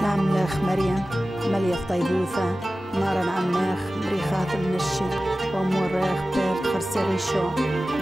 سلام لخ مريم مليف طيبوثة نارا عماخ مريخات المشي وأمور ريخ بير خرسي شو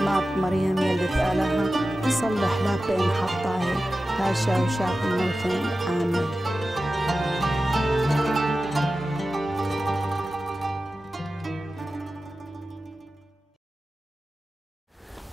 ناط مريم يلدت آلها صلح لا بين حطاي هاشا وشاف الموثين آمين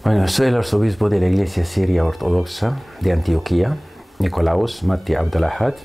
Bueno, soy el arzobispo de la Iglesia Siria Ortodoxa de Antioquía, Nicolaus Mati Abdelahad,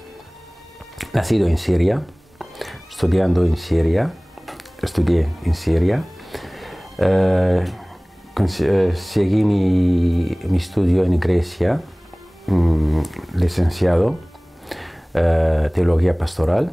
nacido en Siria, estudiando en Siria, estudié en Siria, eh, eh, seguí mi, mi estudio en Grecia, mm, licenciado, eh, teología pastoral,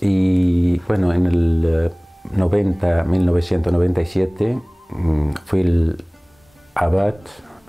y bueno, en el eh, 90, 1997 mm, fui el abad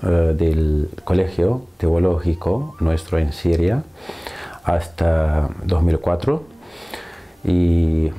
eh, del colegio teológico nuestro en Siria hasta 2004 y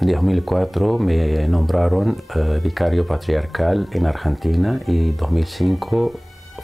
en 2004 me nombraron eh, vicario patriarcal en Argentina y 2005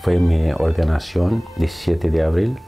fue mi ordenación, 17 de abril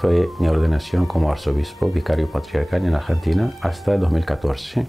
fue mi ordenación como arzobispo vicario patriarcal en Argentina hasta 2014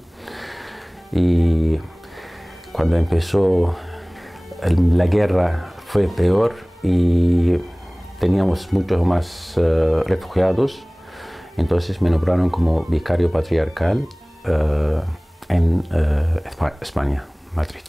y cuando empezó la guerra fue peor y teníamos muchos más eh, refugiados. Entonces me nombraron como vicario patriarcal eh, en eh, Espa- España, Madrid.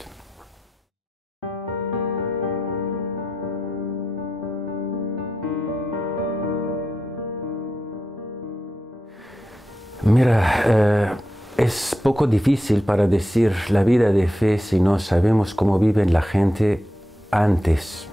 Mira, eh, es poco difícil para decir la vida de fe si no sabemos cómo vive la gente antes.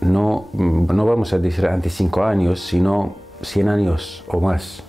No, mm, no vamos a decir antes cinco años, sino 100 años o más.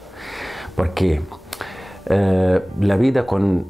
Porque eh, la vida con,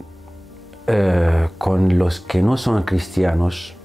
eh, con los que no son cristianos,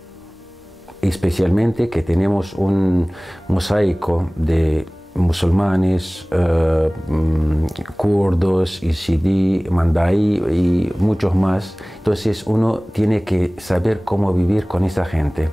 especialmente que tenemos un mosaico de musulmanes, eh, mm, kurdos, Isidi, Mandai y muchos más. Entonces uno tiene que saber cómo vivir con esa gente.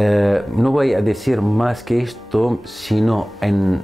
Eh, no voy a decir más que esto, sino en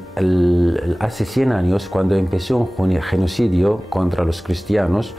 hace 100 años, cuando empezó un genocidio contra los cristianos,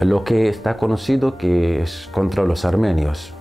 lo que está conocido que es contra los armenios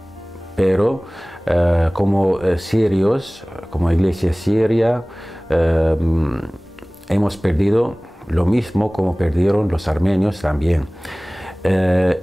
pero eh, como eh, sirios, como iglesia siria, hemos perdido lo mismo como perdieron los armenios también.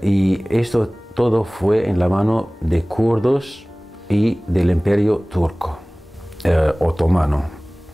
Y esto todo fue en la mano de kurdos y del imperio turco, eh, otomano,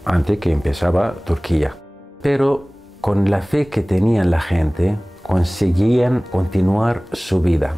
antes que empezaba Turquía. Pero con la fe que tenía la gente, conseguían continuar su vida.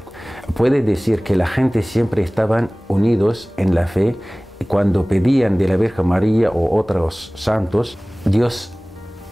Puede decir que la gente siempre estaban unidos en la fe y cuando pedían de la Virgen María o otros santos, Dios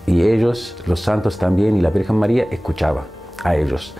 y ellos, los santos también y la Virgen María, escuchaba a ellos.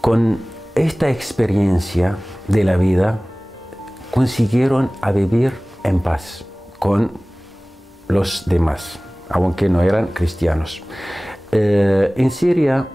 Con esta experiencia de la vida, consiguieron a vivir en paz con los demás, aunque no eran cristianos. Eh, en Siria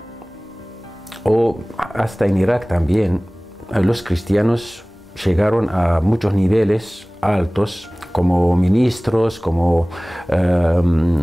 o hasta en Irak también, eh, los cristianos llegaron a muchos niveles altos, como ministros, como eh,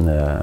eh,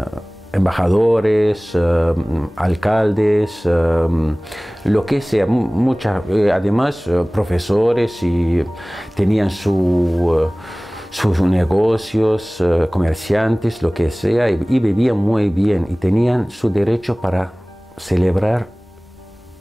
embajadores, eh, alcaldes, eh, lo que sea, mu- mucha- eh, además profesores y tenían su, sus negocios, comerciantes, lo que sea, y, y vivían muy bien y tenían su derecho para celebrar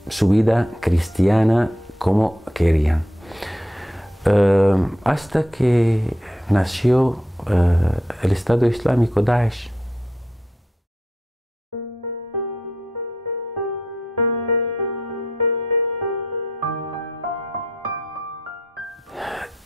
su vida cristiana como querían. Hasta que nació el Estado Islámico Daesh.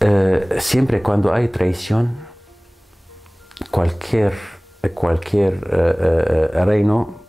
Eh, siempre cuando hay traición, cualquier, cualquier eh, eh, reino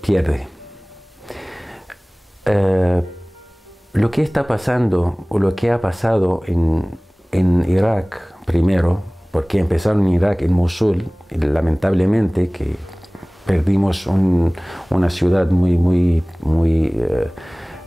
pierde. Lo que está pasando o lo que ha pasado en, en Irak primero, porque empezaron en Irak, en Mosul, lamentablemente que perdimos un- una ciudad muy, muy, muy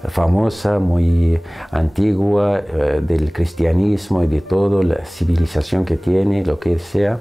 famosa, muy antigua, eh, del cristianismo y de todo, la civilización que tiene, lo que sea.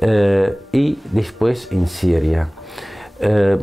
eh, y después en Siria. Eh,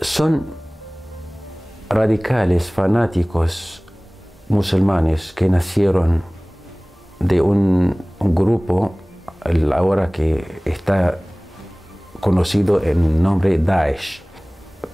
son radicales, fanáticos musulmanes que nacieron de un, grupo, ahora que está conocido en nombre Daesh.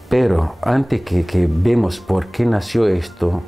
Pero antes que, que, vemos por qué nació esto,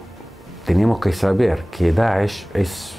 tenemos que saber que Daesh es,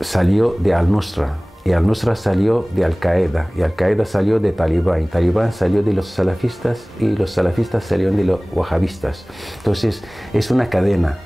salió de Al-Nusra, y Al-Nusra salió de Al-Qaeda, y Al-Qaeda salió de Talibán, y Talibán salió de los salafistas, y los salafistas salieron de los wahhabistas. Entonces, es una cadena.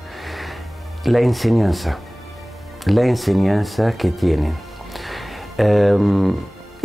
La enseñanza, la enseñanza que tienen. Em,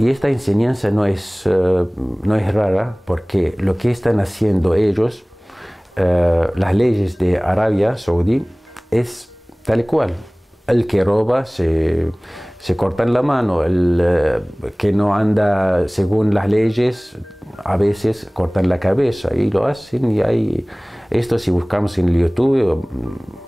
y esta enseñanza no es, eh, no es rara, porque lo que están haciendo ellos, eh, las leyes de Arabia Saudí, es tal cual. El que roba se se cortan la mano, el eh, que no anda según las leyes, a veces cortan la cabeza y lo hacen y hay, esto si buscamos en YouTube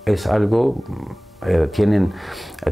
es algo, eh, tienen,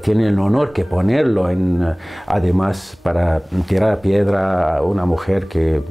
tienen el honor que ponerlo en, además para tirar piedra a una mujer que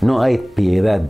no hay piedad,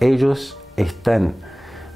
ellos están,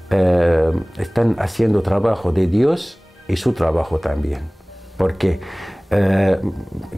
eh, están haciendo trabajo de Dios y su trabajo también porque eh,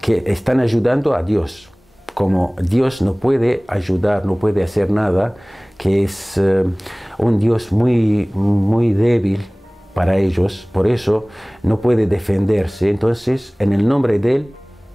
que están ayudando a Dios. Como Dios no puede ayudar, no puede hacer nada, que es eh, un Dios muy, muy débil para ellos, por eso no puede defenderse. Entonces, en el nombre de Él,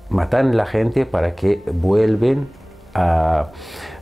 matan a la gente para que vuelven a,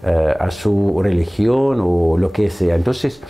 eh, a su religión o lo que sea. Entonces,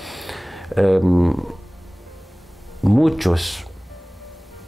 muchos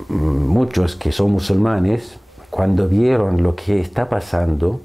muchos que son musulmanes, cuando vieron lo que está pasando,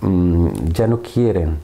mm, ya no quieren.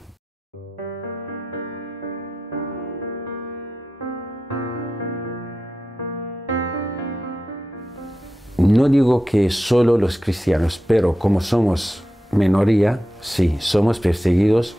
No digo que solo los cristianos, pero como somos minoría, sí, somos perseguidos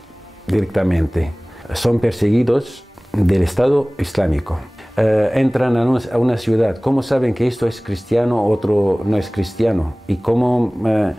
directamente. Son perseguidos del Estado Islámico. Eh, entran a, una ciudad, ¿cómo saben que esto es cristiano, otro no es cristiano? ¿Y cómo, eh,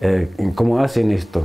eh, cómo hacen esto?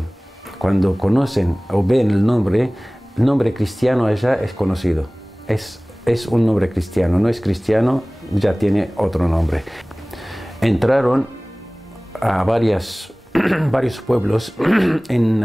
Cuando conocen o ven el nombre, el nombre cristiano allá es conocido, es, es un nombre cristiano, no es cristiano, ya tiene otro nombre. Entraron a varios pueblos en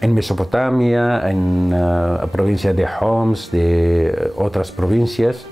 en Mesopotamia, en la uh, provincia de Homs, de otras provincias,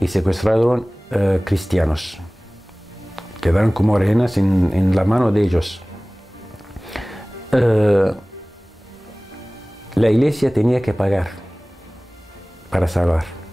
y secuestraron uh, cristianos. Quedaron como arenas en, la mano de ellos. La iglesia tenía que pagar para salvar.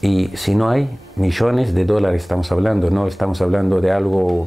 Y si no hay millones de dólares, estamos hablando, no estamos hablando de algo,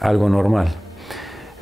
algo normal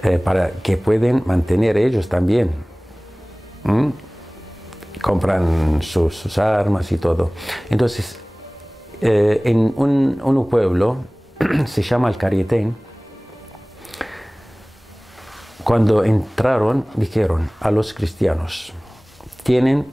eh, para que pueden mantener ellos también. Compran sus, armas y todo. Entonces, eh, en un, pueblo, se llama el Carietén, cuando entraron, dijeron a los cristianos, tienen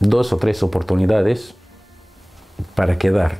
dos o tres oportunidades para quedar.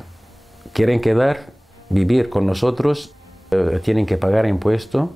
¿Quieren quedar? Vivir con nosotros eh, tienen que pagar impuesto,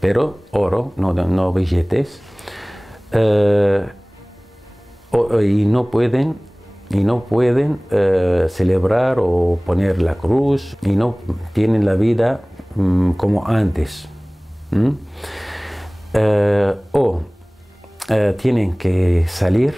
pero oro, no, billetes, eh, y no pueden, y no pueden eh, celebrar o poner la cruz, y no tienen la vida mm, como antes. o tienen que salir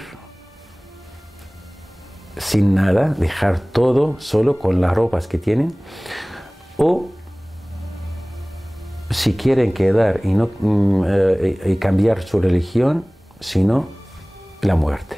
sin nada, dejar todo solo con las ropas que tienen, o si quieren quedar y, no, mm, eh, cambiar su religión, sino la muerte.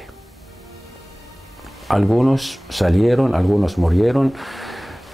Algunos salieron, algunos murieron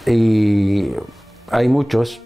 y hay muchos,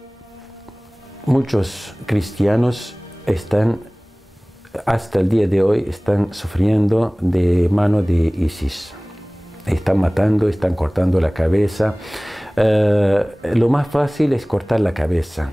muchos cristianos están hasta el día de hoy están sufriendo de mano de ISIS. Están matando, están cortando la cabeza. Eh, lo más fácil es cortar la cabeza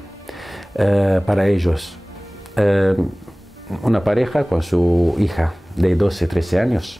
eh, para ellos. Eh, una pareja con su hija de 12, 13 años.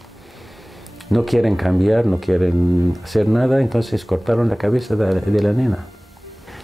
no quieren cambiar, no quieren hacer nada, entonces cortaron la cabeza de, la nena.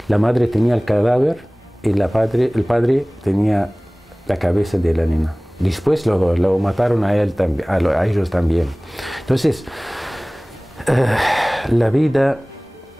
La madre tenía el cadáver y la padre, el padre tenía la cabeza de la nena. Después lo, lo mataron a, él, a, ellos también. Entonces, la vida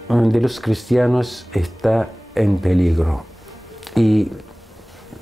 de los cristianos está en peligro y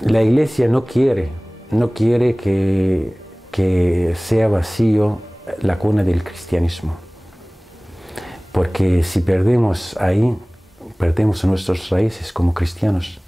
la iglesia no quiere, no quiere que, que sea vacío la cuna del cristianismo. Porque si perdemos ahí, perdemos nuestras raíces como cristianos.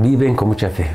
Viven con mucha fe,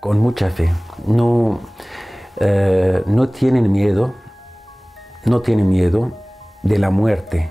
con mucha fe. No, eh, no tienen miedo, no tienen miedo de la muerte.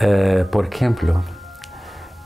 Eh, por ejemplo,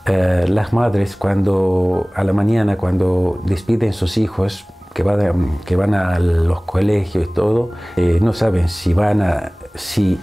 eh, las madres cuando a la mañana cuando despiden sus hijos que van, que van a los colegios y todo, no saben si van a, si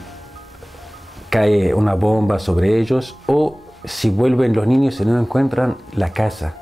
cae una bomba sobre ellos o si vuelven los niños y no encuentran la casa.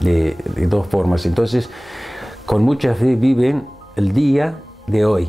De, dos formas. Entonces, con mucha fe viven el día de hoy.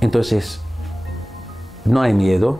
Entonces, no hay miedo,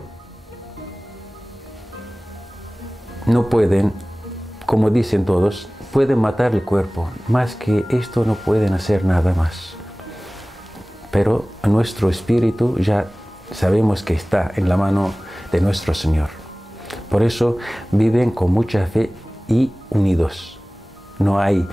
no pueden, como dicen todos, pueden matar el cuerpo, más que esto no pueden hacer nada más. Pero nuestro espíritu ya sabemos que está en la mano de nuestro Señor. Por eso viven con mucha fe y unidos. No hay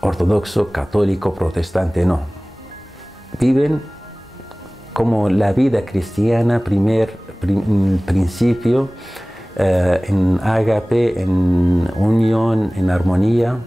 ortodoxo, católico, protestante, no. Viven como la vida cristiana, primer principio, eh, en ágape, en unión, en armonía.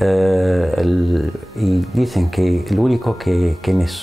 Eh, y dicen que el único que,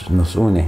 nos, une,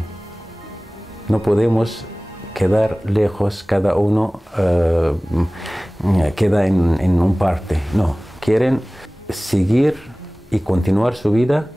no podemos quedar lejos, cada uno eh, queda en, en, un parte. No, quieren seguir y continuar su vida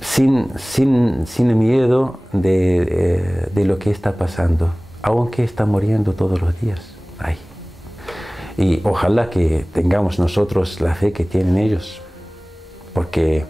sin, sin, sin miedo de, de, lo que está pasando, aunque está muriendo todos los días. Ay. Y ojalá que tengamos nosotros la fe que tienen ellos, porque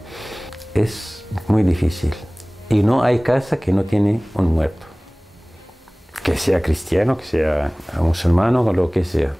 es muy difícil. Y no hay casa que no tiene un muerto, que sea cristiano, que sea musulmano o lo que sea.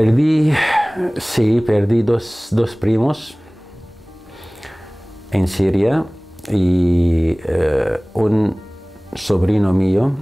Perdí, sí, perdí dos, dos primos en Siria y eh, un sobrino mío,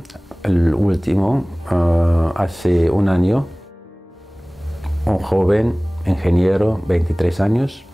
el último, eh, hace un año, un joven ingeniero, 23 años,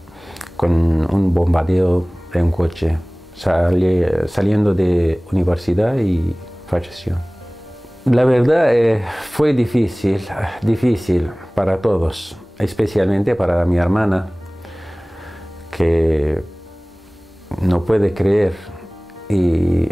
con un bombardeo de un coche, saliendo de universidad y falleció. La verdad eh, fue difícil, difícil para todos, especialmente para mi hermana, que no puede creer. Y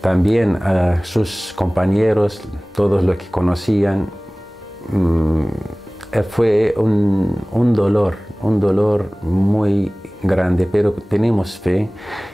también a sus compañeros, todos los que conocían, mm, fue un, dolor, un dolor muy grande, pero tenemos fe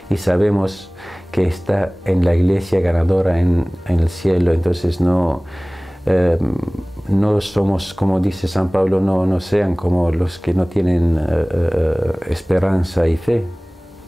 y sabemos que está en la iglesia ganadora en, el cielo, entonces no, eh, no somos, como dice San Pablo, no, no sean como los que no tienen eh, eh, esperanza y fe.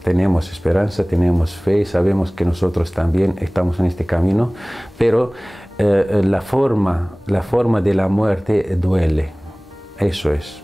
Tenemos esperanza, tenemos fe, sabemos que nosotros también estamos en este camino, pero la, forma, la forma de la muerte duele, eso es.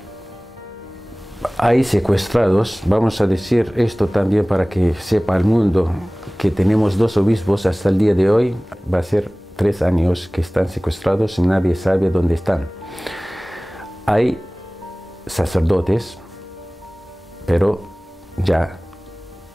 Hay secuestrados, vamos a decir esto también para que sepa el mundo, que tenemos dos obispos hasta el día de hoy, va a ser tres años que están secuestrados y nadie sabe dónde están. Hay sacerdotes, pero ya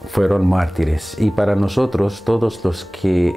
fueron mártires. Y para nosotros, todos los que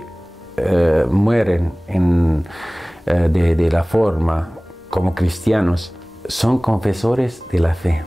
eh, mueren en, eh, de la forma como cristianos, son confesores de la fe.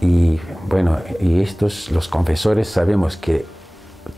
Y bueno, y estos, los confesores, sabemos que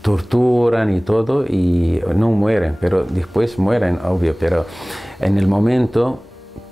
torturan y todo y no mueren, pero después mueren, obvio, pero en el momento,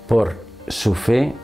por su fe,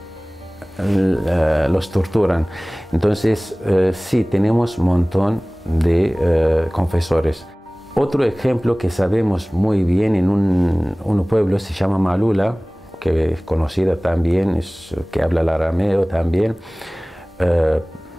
eh, los torturan. Entonces, eh, sí, tenemos un montón de eh, confesores. Otro ejemplo que sabemos muy bien en un, pueblo se llama Malula, que es conocida también, es, que habla el arameo también.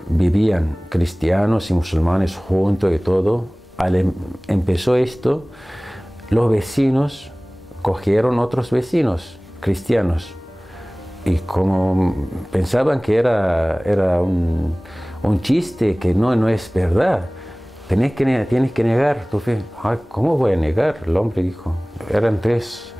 Vivían cristianos y musulmanes juntos y todo. Em, empezó esto, los vecinos cogieron otros vecinos cristianos y como pensaban que era, era un, chiste, que no, no es verdad, tienes que, tienes que negar tu fe. ¿Cómo voy a negar? El hombre dijo, eran tres,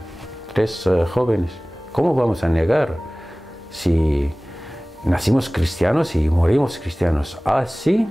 tres uh, jóvenes, ¿cómo vamos a negar si nacimos cristianos y morimos cristianos? Así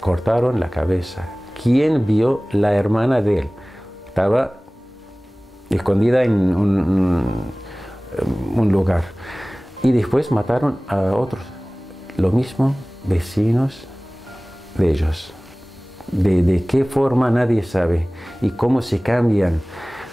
cortaron la cabeza. ¿Quién vio la hermana de él? Estaba escondida en un, lugar y después mataron a otros. Lo mismo, vecinos de ellos. De, qué forma nadie sabe y cómo se cambian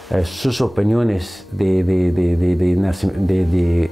eh, sus opiniones de, de,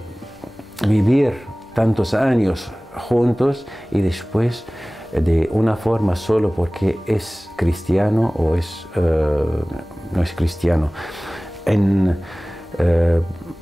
vivir tantos años juntos y después de una forma solo porque es cristiano o es, eh, no es cristiano. En, eh,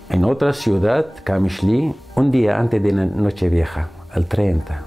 en otra ciudad, Kamishli, un día antes de la Nochevieja, al 30,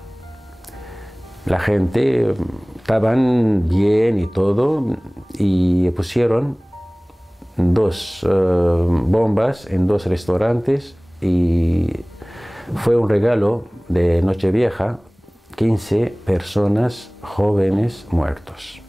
la gente estaban bien y todo y pusieron dos eh, bombas en dos restaurantes y fue un regalo de Nochevieja, 15 personas jóvenes muertos.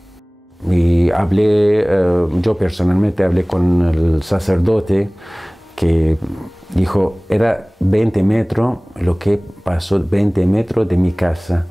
Y hablé, eh, yo personalmente hablé con el sacerdote que dijo, era 20 metros, lo que pasó 20 metros de mi casa.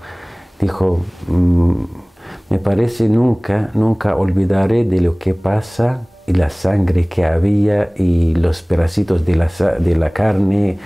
Dijo, mm, me parece nunca, nunca olvidaré de lo que pasa y la sangre que había y los pedacitos de la, de la carne.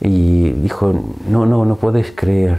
Y dijo, no, no, no puedes creer.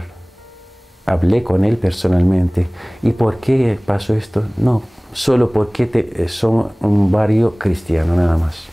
Hablé con él personalmente. ¿Y por qué pasó esto? No, solo porque te, son un barrio cristiano, nada más.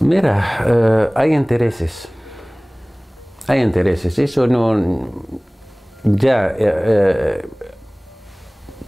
Mira, eh, hay intereses. Hay intereses. Eso no. Ya. Eh, eh,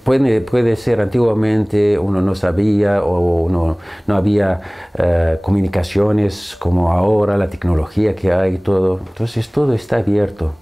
puede, puede ser antiguamente uno no sabía o uno, no había comunicaciones como ahora, la tecnología que hay, todo. Entonces todo está abierto.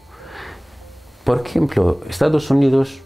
Por ejemplo, Estados Unidos,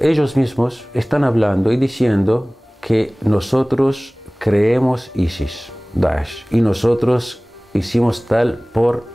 ellos mismos están hablando y diciendo que nosotros creemos ISIS, Daesh, y nosotros hicimos tal por,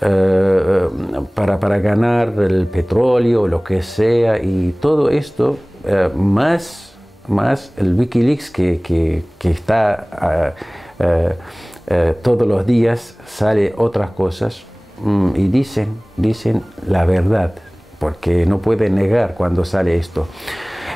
eh, para, para, ganar el petróleo lo que sea, y todo esto, eh, más, más el Wikileaks que, que, está eh, todos los días, sale otras cosas, mm, y dicen, dicen la verdad, porque no pueden negar cuando sale esto.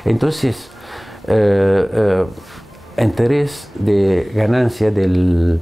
Entonces, interés de ganancia del,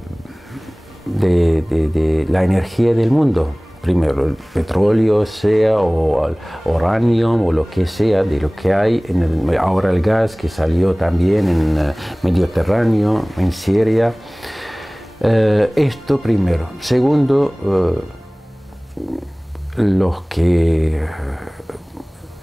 de, la energía del mundo. Primero, el petróleo sea o el uranio o lo que sea, de lo que hay, en ahora el gas que salió también en el eh, Mediterráneo, en Siria. Eh, esto primero. Segundo, eh, los que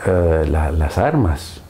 las armas,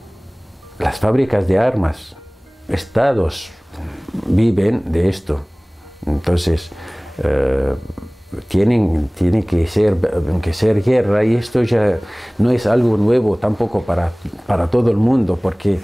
las fábricas de armas, estados viven de esto. Entonces, eh, tienen, tiene que ser, que ser guerra y esto ya no es algo nuevo tampoco para, para todo el mundo, porque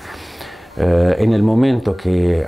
eh, en el momento que,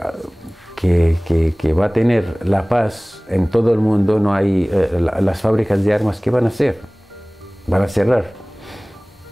que, va a tener la paz en todo el mundo, no hay eh, las fábricas de armas que van a hacer, van a cerrar.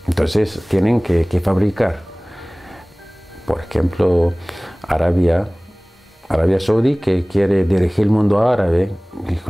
Entonces tienen que fabricar por ejemplo, Arabia, Arabia Saudí, que quiere dirigir el mundo árabe,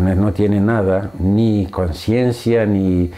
no tiene nada, ni conciencia, ni,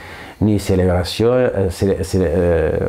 ni celebración, eh, eh,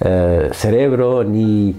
eh, cerebro, ni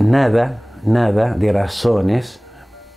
nada, nada de razones,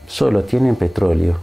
solo tienen petróleo.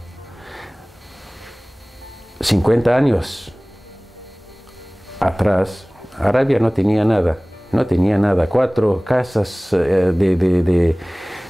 50 años atrás, Arabia no tenía nada, no tenía nada. Cuatro casas de,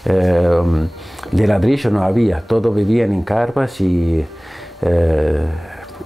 eh, de, ladrillo no había, todos vivían en carpas y eh,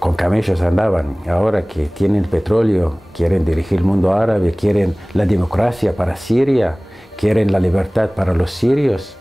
con camellos andaban. Ahora que tienen petróleo, quieren dirigir el mundo árabe, quieren la democracia para Siria, quieren la libertad para los sirios.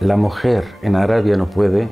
La mujer en Arabia no puede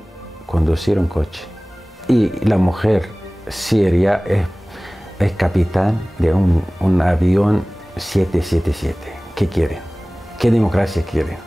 conducir un coche. Y la mujer siria es, es capitán de un, un avión 777. ¿Qué quieren? ¿Qué democracia quieren?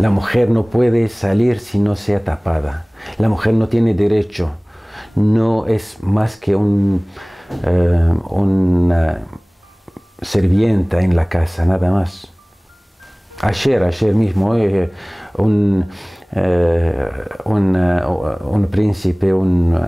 La mujer no puede salir si no sea tapada. La mujer no tiene derecho. No es más que un, eh, una servienta en la casa, nada más. Ayer, ayer mismo, eh, un, eh, un, un, príncipe, un,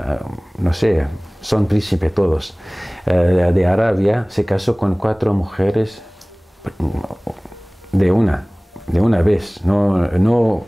no sé, son príncipes todos, de Arabia, se casó con cuatro mujeres de una, de una vez, no, no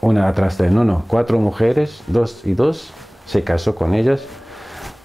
una atrás de, no, no, cuatro mujeres, dos y dos, se casó con ellas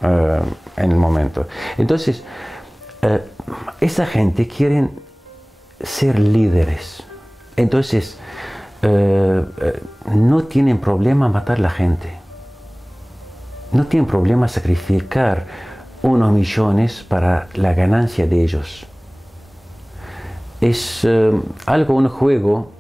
en el momento. Entonces, esa gente quiere ser líderes. Entonces, eh, eh, no tienen problema matar a la gente. No tienen problema sacrificar unos millones para la ganancia de ellos. Es eh, algo, un juego,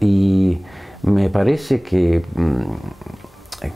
y me parece que, mm,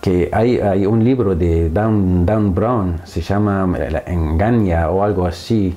que hay, hay, un libro de Dan, Dan, Brown, se llama Engaña o algo así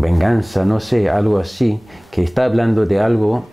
venganza, no sé, algo así, que está hablando de algo,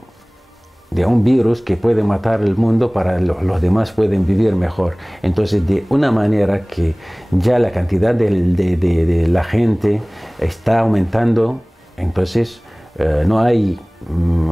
de un virus que puede matar el mundo para los, los demás pueden vivir mejor. Entonces, de una manera que ya la cantidad de, de, de, la gente está aumentando, entonces eh, no hay, mm,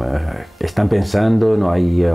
están pensando, no hay, eh,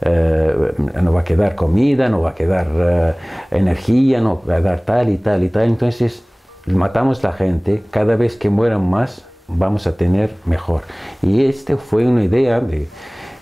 eh, no va a quedar comida, no va a quedar energía, no va a quedar tal y tal y tal. Entonces, matamos la gente, cada vez que mueran más, vamos a tener mejor. Y esta fue una idea de,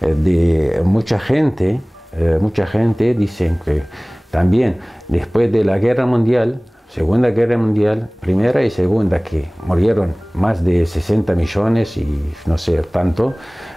de mucha gente, eh, mucha gente dicen que también después de la guerra mundial, Segunda Guerra Mundial, primera y segunda, que murieron más de 60 millones y no sé tanto,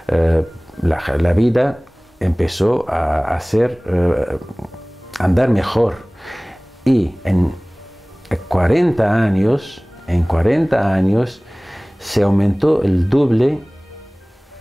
eh, la, la, vida empezó a hacer, eh, andar mejor. Y en 40 años, en 40 años se aumentó el doble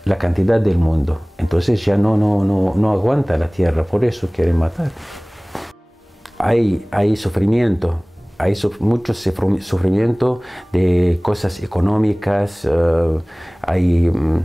la cantidad del mundo. Entonces ya no, no, no, no aguanta la tierra, por eso quieren matar. Hay, hay sufrimiento, hay mucho sufrimiento de cosas económicas, eh, hay mm,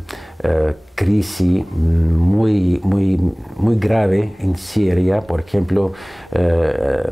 eh, crisis muy, muy, muy grave en Siria, por ejemplo, eh,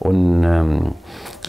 um,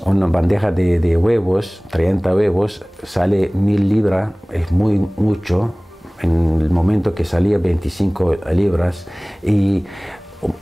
una bandeja de, huevos, 30 huevos, sale mil libras, es muy mucho, en el momento que salía 25 libras, y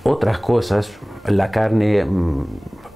otras cosas, la carne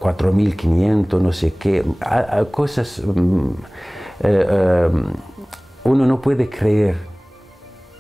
4.500, mm, no sé qué, cosas, mm, eh, eh, uno no puede creer.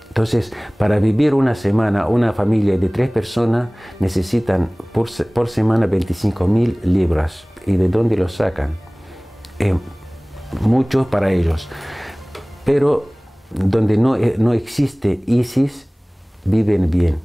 Entonces, para vivir una semana, una familia de tres personas necesitan por, por semana 25 mil libras y de dónde lo sacan. Eh, muchos para ellos. Pero donde no, eh, no existe ISIS, viven bien.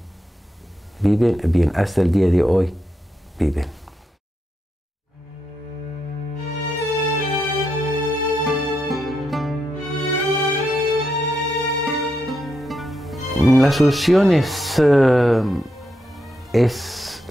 Viven bien, hasta el día de hoy viven. La solución es, eh, es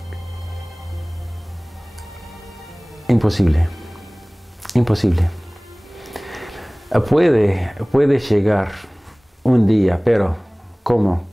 Imposible, imposible. Puede, puede llegar un día, pero ¿cómo?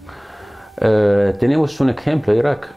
Eh, tenemos un ejemplo, Irak.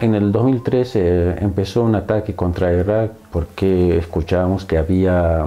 En el 2013 eh, empezó un ataque contra Irak porque escuchamos que había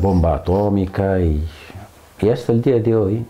bomba atómica y, hasta el día de hoy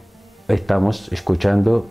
estamos escuchando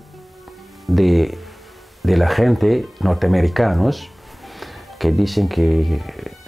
de, de la gente norteamericanos que dicen que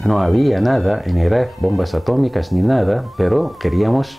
no había nada en Irak, bombas atómicas ni nada, pero queríamos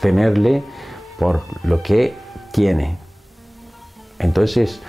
tenerle por lo que tiene. Entonces,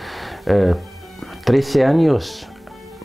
13 eh, años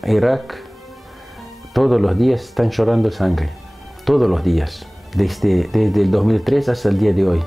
Irak todos los días están llorando sangre, todos los días, desde, desde el 2003 hasta el día de hoy.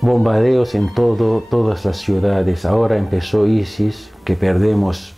Bombardeos en todo, todas las ciudades. Ahora empezó ISIS, que perdemos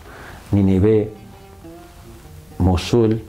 Nínive, Mosul,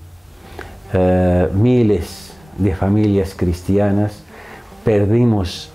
eh, miles de familias cristianas, perdimos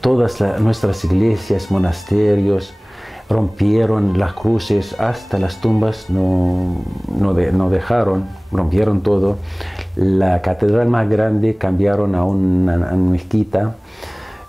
todas nuestras iglesias, monasterios, rompieron las cruces hasta las tumbas, no, no, dejaron, rompieron todo. La catedral más grande cambiaron a una, mezquita.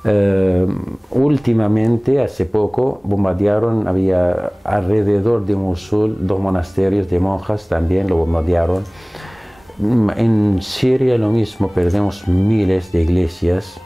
Eh, últimamente, hace poco, bombardearon, había alrededor de Mosul dos monasterios de monjas, también lo bombardearon. En Siria lo mismo, perdemos miles de iglesias,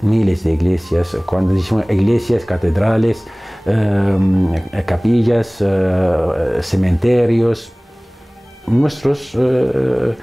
miles de iglesias. Cuando decimos iglesias, catedrales, em, capillas, eh, cementerios, nuestros eh,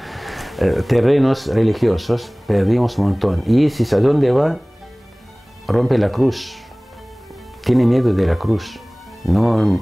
eh, terrenos religiosos, perdimos un montón. Y si a dónde va, rompe la cruz, tiene miedo de la cruz, no,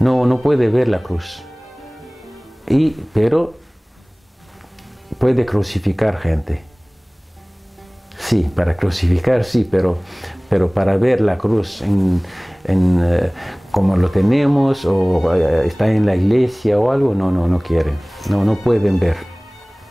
no, no puede ver la cruz. Y, pero puede crucificar gente. Sí, para crucificar sí, pero, pero para ver la cruz en, eh, como lo tenemos o eh, está en la iglesia o algo, no, no, no quieren, no, no pueden ver.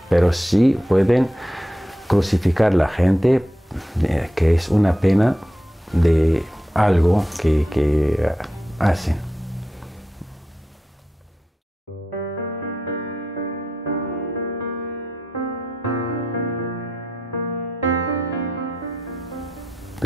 Pero sí pueden crucificar la gente, eh, que es una pena de algo que, que hacen.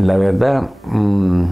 la verdad, mm,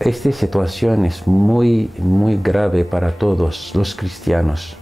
esta situación es muy, muy grave para todos los cristianos.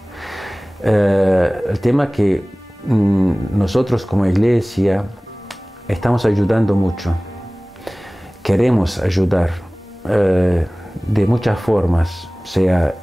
Eh, el tema que nosotros como iglesia estamos ayudando mucho, queremos ayudar eh, de muchas formas, sea,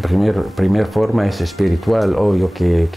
primer, primer forma es espiritual, obvio que,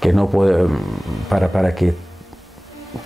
que, no puede, para, para que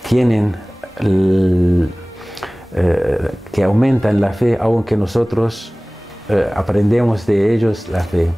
tienen eh, que aumentan la fe, aunque nosotros eh, aprendemos de ellos la fe.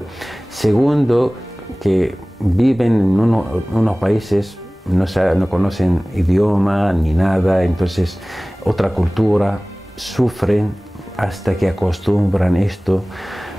Segundo, que viven en unos países, no, no conocen idioma ni nada, entonces otra cultura, sufren hasta que acostumbran esto.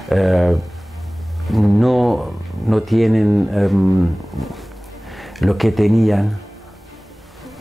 Eh, no, no tienen em, lo que tenían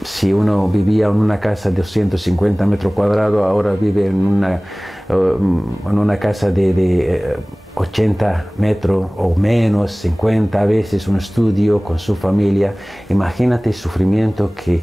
si uno vivía en una casa de 250 metros cuadrados, ahora vive en una, uh, en una casa de, 80 eh, metros o menos, 50 veces, un estudio con su familia. Imagínate el sufrimiento que,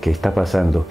que está pasando.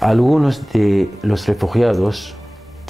Algunos de los refugiados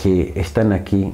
que están aquí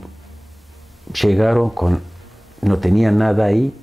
llegaron con, no tenían nada ahí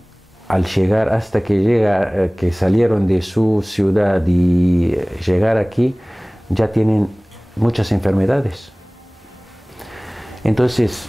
al llegar hasta que, llega, eh, que salieron de su ciudad y eh, llegar aquí, ya tienen muchas enfermedades. Entonces,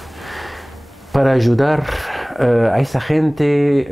para ayudar eh, a esa gente,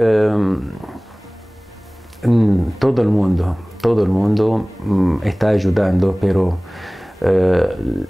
todo el mundo, todo el mundo mm, está ayudando, pero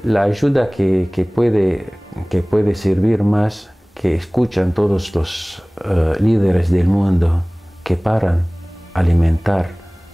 la ayuda que, puede, que puede servir más que escuchan todos los eh, líderes del mundo que paran alimentar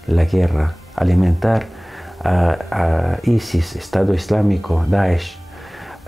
la guerra, alimentar a, ISIS, Estado Islámico, Daesh,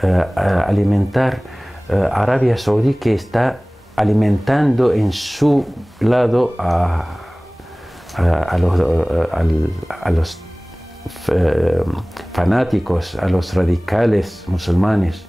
eh, alimentar eh, Arabia Saudí que está alimentando en su lado a, los, a los fanáticos, a los radicales musulmanes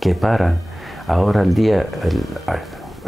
que paran. Ahora el día,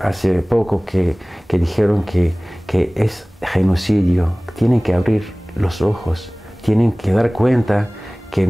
hace poco que, dijeron que, es genocidio, tienen que abrir los ojos, tienen que dar cuenta que,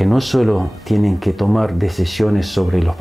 que no solo tienen que tomar decisiones sobre los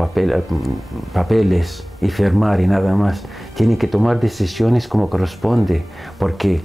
papeles y firmar y nada más, tienen que tomar decisiones como corresponde, porque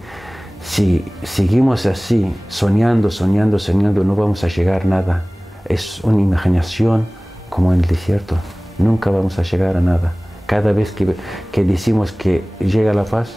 si seguimos así, soñando, soñando, soñando, no vamos a llegar a nada. Es una imaginación como en el desierto nunca vamos a llegar a nada. Cada vez que, que decimos que llega la paz,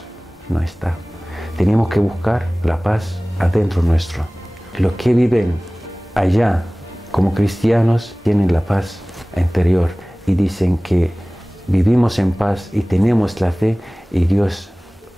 no está. Tenemos que buscar la paz adentro nuestro. Los que viven allá como cristianos tienen la paz interior y dicen que vivimos en paz y tenemos la fe y Dios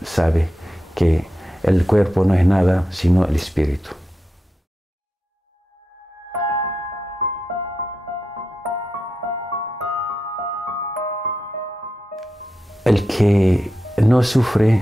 sabe que el cuerpo no es nada sino el espíritu. El que no sufre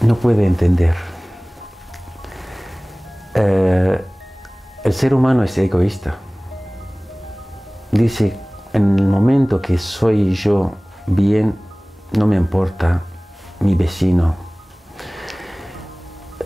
no puede entender. Eh, el ser humano es egoísta. Dice, en el momento que soy yo bien, no me importa mi vecino.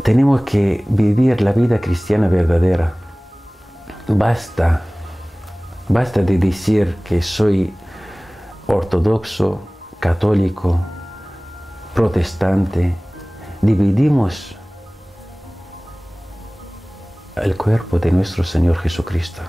Tenemos que vivir la vida cristiana verdadera. Basta, basta de decir que soy ortodoxo, católico, protestante. Dividimos el cuerpo de nuestro Señor Jesucristo.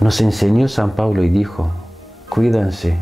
Nos enseñó San Pablo y dijo, cuídense,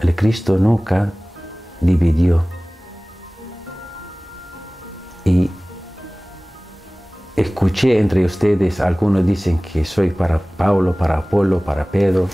el Cristo nunca dividió. Y escuché entre ustedes, algunos dicen que soy para Pablo, para Apolo, para Pedro,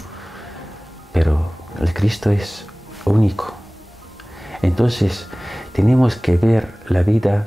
pero el Cristo es único. Entonces tenemos que ver la vida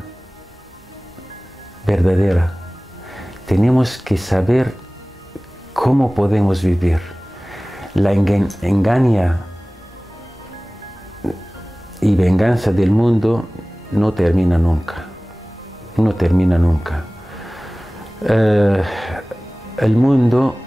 verdadera. Tenemos que saber ¿Cómo podemos vivir? La engaña y venganza del mundo no termina nunca. No termina nunca. Eh, el mundo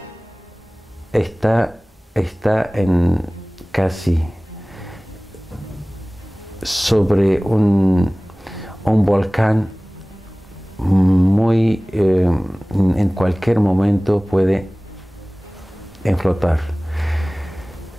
está, está en casi sobre un, un volcán eh, en cualquier momento puede en flotar.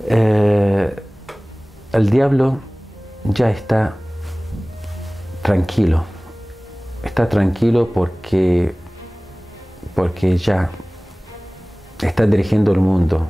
Eh, el diablo ya está tranquilo, está tranquilo porque, porque ya está dirigiendo el mundo.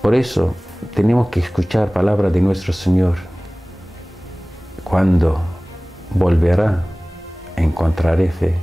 Por eso tenemos que escuchar palabras de nuestro Señor. Cuando volverá, encontraré fe.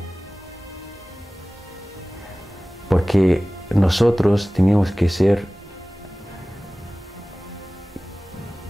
Porque nosotros tenemos que ser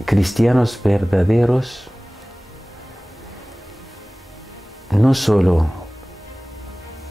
cristianos verdaderos, no solo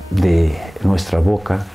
de nuestra boca,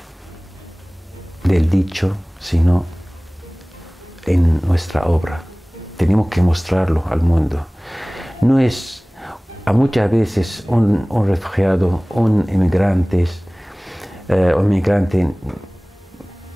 del dicho, sino en nuestra obra. Tenemos que mostrarlo al mundo. No es a muchas veces un, refugiado, un inmigrante, eh, un inmigrante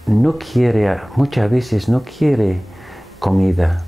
no quiere, muchas veces no quiere comida,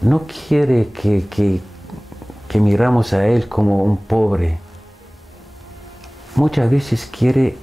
no quiere que, que, miramos a Él como un pobre. Muchas veces quiere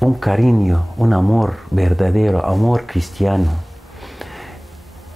un cariño, un amor verdadero, amor cristiano.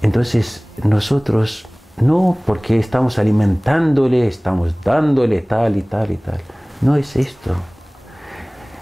Entonces nosotros, no porque estamos alimentándole, estamos dándole tal y tal y tal. No es esto.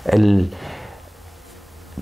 El,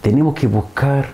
tenemos que buscar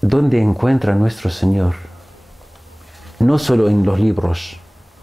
dónde encuentra nuestro Señor. No solo en los libros,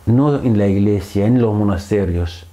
no en la iglesia, en los monasterios,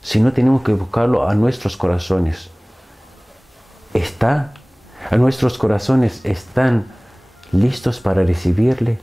sino tenemos que buscarlo a nuestros corazones. ¿Está? ¿A nuestros corazones están listos para recibirle?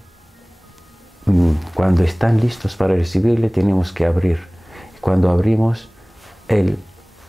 Mm, cuando están listos para recibirle, tenemos que abrir. Cuando abrimos, Él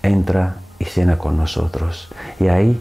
entra y cena con nosotros. Y ahí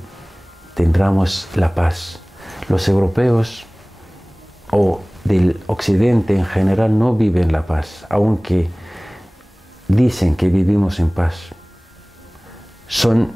tendremos la paz. Los europeos o del occidente en general no viven la paz, aunque dicen que vivimos en paz. Son,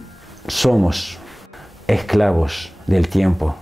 somos esclavos del tiempo.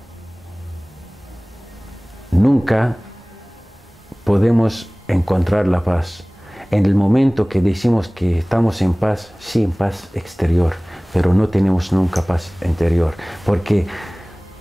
Nunca podemos encontrar la paz. En el momento que decimos que estamos en paz, sí, en paz exterior, pero no tenemos nunca paz interior, porque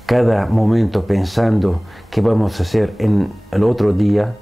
cada momento pensando qué vamos a hacer en el otro día,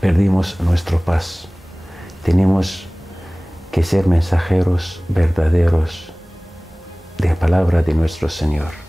perdimos nuestra paz. Tenemos que ser mensajeros verdaderos de la palabra de nuestro Señor.